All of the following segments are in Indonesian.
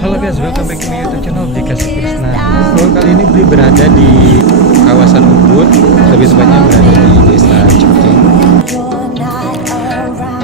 Halo guys, welcome back to my YouTube channel Dikasih Krisna. So kali ini Bli berada di kawasan Ubud, lebih tepatnya berada di Desa Ceking.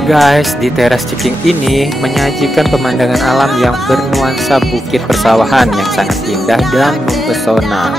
Guys, di teras Ciking ini menyajikan pemandangan alam yang bernuansa bukit persawahan yang sangat indah dan mempesona.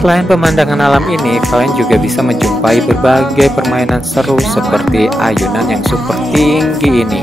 Selain pemandangan alam ini, kalian juga bisa menjumpai berbagai permainan seru seperti ayunan yang super tinggi ini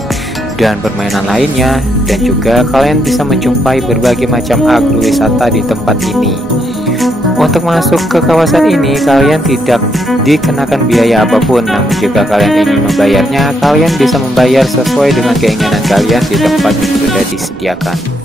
dan permainan lainnya dan juga kalian bisa menjumpai berbagai macam agrowisata di tempat ini. Untuk masuk ke kawasan ini, kalian tidak dikenakan biaya apa pun, namun jika kalian ingin membayarnya, kalian bisa membayar sesuai dengan keinginan kalian di tempat yang sudah disediakan.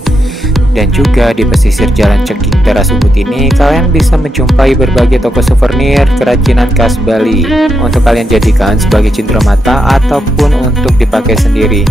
Dan juga di pesisir jalan Ceking Teras Ubud ini, kalian bisa menjumpai berbagai toko souvenir kerajinan khas Bali untuk kalian jadikan sebagai cindera mata ataupun untuk dipakai sendiri.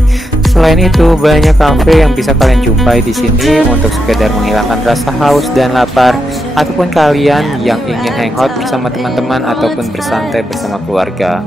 Selain itu, banyak kafe yang bisa kalian jumpai di sini untuk sekedar menghilangkan rasa haus dan lapar, ataupun kalian yang ingin hangout bersama teman-teman ataupun bersantai bersama keluarga.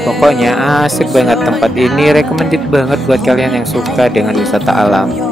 Pokoknya asik banget tempat ini, recommended banget buat kalian yang suka dengan wisata alam.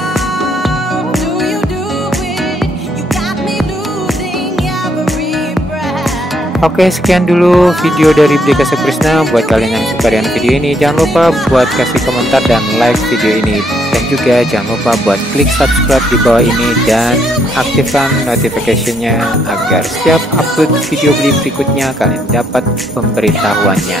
Oke sekian dulu video dari Brika Seprisna Buat kalian yang suka dengan video ini Jangan lupa buat kasih komentar dan like video ini. Dan juga jangan lupa buat klik subscribe di bawah ini Dan aktifkan notificationnya Agar setiap upload video beli berikutnya Kalian dapat pemberitahuannya.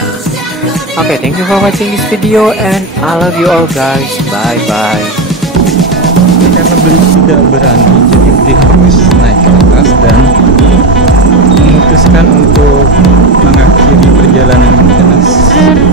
Oke thank you for watching this video And I love you all guys. Bye bye Karena Bli tidak berani, jadi Bli harus naik ke atas dan memutuskan untuk mengakhiri perjalanan panas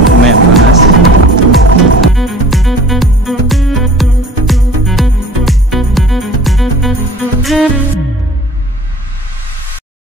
lumayan panas